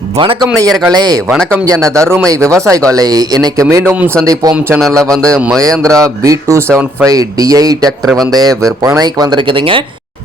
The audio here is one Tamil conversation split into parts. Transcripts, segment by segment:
வணக்கம் நேயர்களே வணக்கம் என்ன தருமை விவசாயிகளே. இன்னைக்கு மீண்டும் சந்திப்போம். சேனலில் வந்து Mahindra B two seven five DI tractor வந்து விற்பனைக்கு வந்திருக்குதுங்க.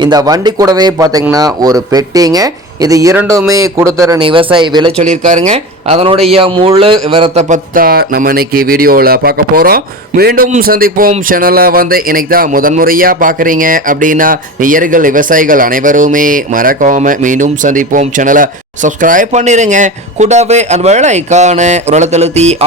இந்த வண்டி கூடவே பார்த்தீங்கன்னா ஒரு பெட்டிங்க. இது இரண்டுமே கொடுத்துற விவசாயி விலை சொல்லியிருக்காருங்க. அதனுடைய முழு விவரத்தை பற்றா நம்ம இன்னைக்கு வீடியோவில் பார்க்க போகிறோம் மீண்டும் சந்திப்போம். சேனலை வந்து இன்னைக்கு தான் முதன்முறையாக பார்க்குறீங்க அப்படின்னா நேயர்கள் விவசாயிகள் அனைவருமே மறக்காமல் மீண்டும் சந்திப்போம். சேனலை சப்ஸ்கிரைப் பண்ணிடுங்க கூட்டாவே அந்த வேலைக்கான ஒரு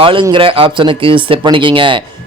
ஆளுங்கிற ஆப்ஷனுக்கு செட் பண்ணிக்கிங்க.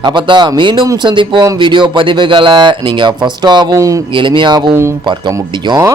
அப்போ தான் மீண்டும் சந்திப்போம். வீடியோ பதிவுகளை நீங்கள் ஃபஸ்ட்டாகவும் எளிமையாகவும் பார்க்க முடியும்.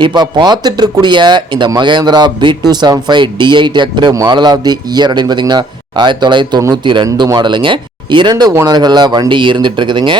இப்போ பார்த்துட்டு இருக்கக்கூடிய இந்த Mahindra B two seven five DI tractor model of the year அப்படின்னு பார்த்தீங்கன்னா ஆயிரத்தி தொள்ளாயிரத்தி தொண்ணூற்றி ரெண்டு மாடலுங்க இரண்டு ஓனர்களில் வண்டி இருந்துட்டு இருக்குதுங்க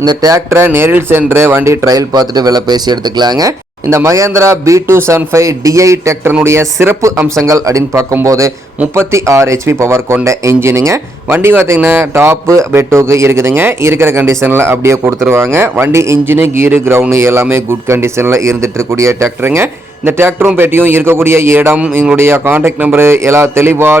இந்த டிராக்டரை நேரில் சென்று வண்டி ட்ரையல் பார்த்துட்டு விலை பேசி எடுத்துக்கலாங்க. இந்த Mahindra B two seven five DI டிராக்டர்னுடைய சிறப்பு அம்சங்கள் அப்படின்னு பார்க்கும்போது முப்பத்தி ஆறு ஹெச்பி பவர் கொண்ட இன்ஜினுங்க வண்டி பார்த்திங்கன்னா டாப்பு பெட்டோக்கு இருக்குதுங்க. இருக்கிற கண்டிஷனில் அப்படியே கொடுத்துருவாங்க. வண்டி இன்ஜினு கீரு கிரவுண்டு எல்லாமே குட் கண்டிஷனில் இருந்துட்டு இருக்கக்கூடிய டிராக்டருங்க இந்த டிராக்டரும் பேட்டியும் இருக்கக்கூடிய இடம் எங்களுடைய காண்டாக்ட் நம்பரு எல்லா தெளிவாக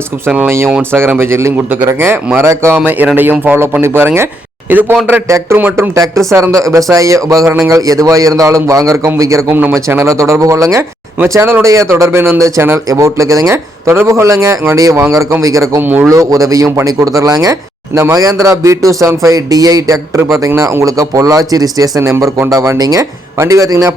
டிஸ்கிரிப்ஷன்லையும் இன்ஸ்டாகிராம் பேஜ்லையும் கொடுத்துக்கிறேங்க. மறக்காமல் இரண்டையும் ஃபாலோ பண்ணி பாருங்கள் இது போன்ற டிராக்டர் மற்றும் டிராக்டர் சார்ந்த விவசாய உபகரணங்கள் எதுவாக இருந்தாலும் வாங்கறக்கும் விற்கிறக்கும் நம்ம சேனலை தொடர்பு கொள்ளுங்க. நம்ம சேனலுடைய தொடர்பு வந்து சேனல் எபோட்டில் இருக்குதுங்க. தொடர்பு கொள்ளுங்க. உங்களுடைய வாங்கறக்கும் விற்கிறக்கும் முழு உதவியும் பண்ணி கொடுத்துடலாங்க. இந்த Mahindra B two seven five DI tractor பார்த்தீங்கன்னா உங்களுக்கு பொள்ளாச்சி ரிஜிஸ்ட்ரேஷன் நம்பர் கொண்டா வண்டிங்க. வண்டி பார்த்தீங்கன்னா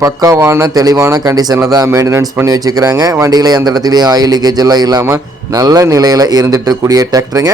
பக்காவான தெளிவான கண்டிஷனில் தான் மெயின்டெனன்ஸ் பண்ணி வச்சுக்கிறாங்க. வண்டியில் எந்த இடத்துலையும் ஆயில் லீக்கேஜ் எல்லாம் இல்லாமல் நல்ல நிலையில் இருந்துட்டு இருக்கக்கூடிய டிராக்டருங்க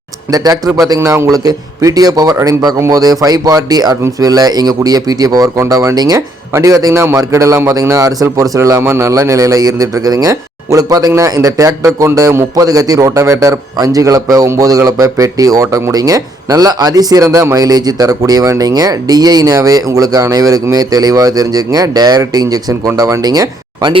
இந்த டிராக்டர் பார்த்தீங்கன்னா உங்களுக்கு பிடிஓ பவர் அப்படின்னு பார்க்கும்போது ஃபைவ் பார்ட்டி அட்மாஸ்பியரில் கூடிய பிடிஓ பவர் கொண்டா வண்டிங்க. வண்டி பார்த்தீங்கன்னா மார்க்கெட்டெல்லாம் பார்த்தீங்கன்னா அரிசல் பொரிசல் இல்லாமல் நல்ல நிலையில் இருந்துகிட்டு இருக்குதுங்க உங்களுக்கு பார்த்தீங்கன்னா இந்த டிராக்டர் கொண்டு முப்பது கத்தி ரோட்டவேட்டர் அஞ்சு கலப்பை ஒம்பது கலப்பை பெட்டி ஓட்ட முடியுங்க. நல்ல அதிசிறந்த மைலேஜ் தரக்கூடிய வண்டிங்க. டிஐனாவே உங்களுக்கு அனைவருக்குமே தெளிவாக தெரிஞ்சுக்குங்க. டைரக்ட் இன்ஜெக்ஷன் கொண்ட வண்டிங்க. வண்டி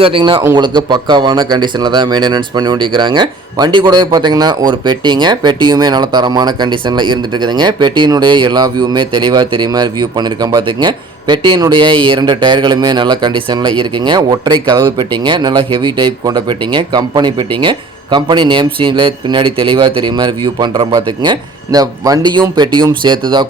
பார்த்தீங்கன்னா உங்களுக்கு பக்காவான கண்டிஷனில் தான் மெயின்டெனன்ஸ் பண்ணி கொண்டிருக்கிறாங்க. வண்டி கூடவே பார்த்தீங்கன்னா ஒரு பெட்டிங்க. பெட்டியுமே நல்ல தரமான கண்டிஷனில் இருந்துகிட்டு இருக்குதுங்க பெட்டியினுடைய எல்லா வியூவுமே தெளிவாக தெரியுமா வியூ பண்ணியிருக்கேன் பார்த்துக்குங்க பெட்டியினுடைய இரண்டு டயர்களுமே நல்ல கண்டிஷனில் இருக்குங்க. ஒற்றை கதவு பெட்டிங்க நல்ல ஹெவி டைப் கொண்ட பெட்டிங்க கம்பெனி பெட்டிங்க. கம்பெனி நேம் சீனில் பின்னாடி தெளிவாக தெரியும் மாதிரி வியூ பண்ணுற பார்த்துக்குங்க. இந்த வண்டியும் பெட்டியும் சேர்த்து தான்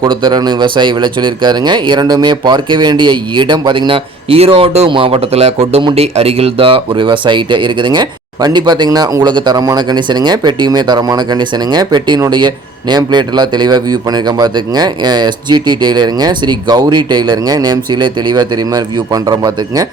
கொடுத்துறேன்னு விவசாயி விளை சொல்லியிருக்காருங்க. இரண்டுமே பார்க்க வேண்டிய இடம் பார்த்திங்கன்னா ஈரோடு மாவட்டத்தில் கொட்டுமுண்டி அருகில் தான் ஒரு விவசாயிகிட்ட இருக்குதுங்க. வண்டி பார்த்தீங்கன்னா உங்களுக்கு தரமான கண்டிஷனுங்க பெட்டியுமே தரமான கண்டிஷனுங்க பெட்டியினுடைய நேம் பிளேட்டெல்லாம் தெளிவாக வியூ பண்ணியிருக்கேன் பார்த்துக்குங்க. எஸ்ஜிடி டெய்லருங்க ஸ்ரீ கௌரி டெய்லருங்க. நேம் சீலே தெளிவாக தெரியுமா வியூ பண்ணுறோம் பார்த்துக்குங்க.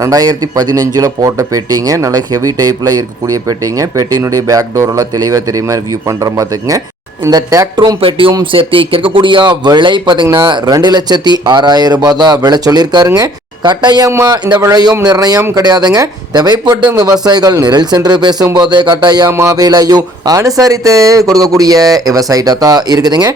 ரெண்டாயிரத்தி பதினஞ்சில் போட்ட பெட்டிங்க நல்ல ஹெவி டைப்பில் இருக்கக்கூடிய பெட்டிங்க. பெட்டியினுடைய பேக் டோரெல்லாம் தெளிவாக தெரியுமா வியூ பண்ணுறேன் பார்த்துக்குங்க. இந்த டிராக்டரும் பெட்டியும் சேர்த்து கேட்கக்கூடிய விலை பார்த்தீங்கன்னா ரெண்டு லட்சத்தி ஆறாயிரம் ரூபாய் தான் விலை சொல்லியிருக்காருங்க. கட்டாயமாக இந்த விலையும் நிர்ணயம் கிடையாதுங்க. தேவைப்படும் விவசாயிகள் நிரல் சென்று பேசும்போது கட்டாயமாக விலையும் அனுசரித்து கொடுக்கக்கூடிய விவசாயிட்ட தான் இருக்குதுங்க.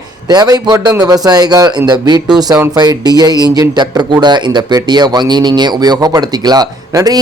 தேவைப்படும் விவசாயிகள் இந்த B two seven five DI engine tractor கூட இந்த பெட்டியை வாங்கி நீங்கள் உபயோகப்படுத்திக்கலாம். நன்றி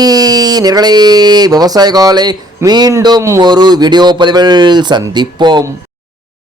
நிரலை விவசாயிகளை மீண்டும் ஒரு வீடியோ பதிவில் சந்திப்போம்.